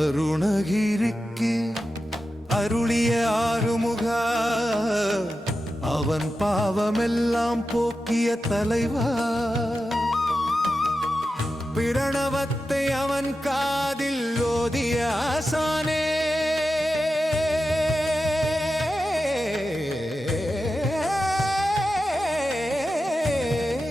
அருணகிரிக்கு அருளிய ஆறுமுகா அவன் பாவமெல்லாம் போக்கிய தலைவா. பிரணவத்தை அவன் காதில் ஓதிய ஆசானே.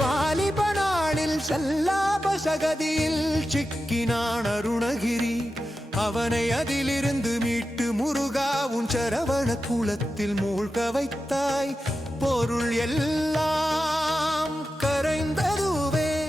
வாலிப நாளில் செல்லாப சகதியில் சிக்கினான் அருணகிரி. அவனை அதிலிருந்து மீட்டு முருகா உன் சரவண குளத்தில் மூழ்க வைத்தாய். பொருள் எல்லாம் கரைந்ததுவே.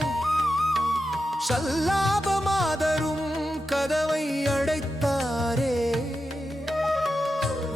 சல்லாப மாதரும் கதவை அடைத்தாரே.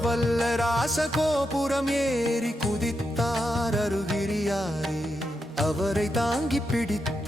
வல்ல ராசகோபுரம் ஏறி குதித்தார் அருகிரியாரே. அவரை தாங்கி பிடித்த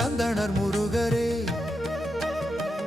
அந்தனர் முருகரே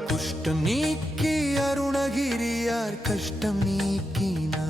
குஷ்டம் நீக்கி அருணகிரியார் கஷ்டம் நீக்கினார்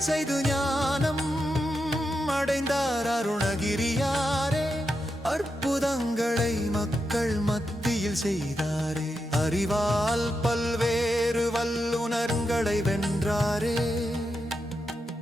செய்து ஞானம் அடைந்தார் அருணகிரியாரே. அற்புதங்களை மக்கள் மத்தியில் செய்தாரே. அறிவால் பல்வேறு வல்லுனர்களை வென்றாரே.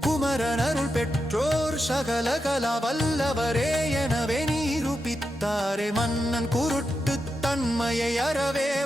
குமரன் அருள் பெற்றோர் சகல கலா வல்லவரே எனவே நிரூபித்தாரே. மன்னன் குருட்டு தன்மையை அறவே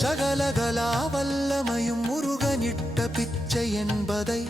சகலகலா வல்லமையும் முருகனிட்ட பிச்சை என்பதை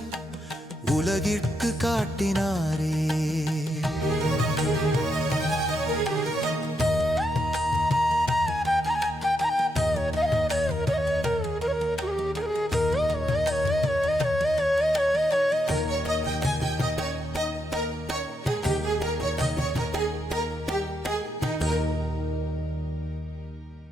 உலகிற்கு காட்டினாரே.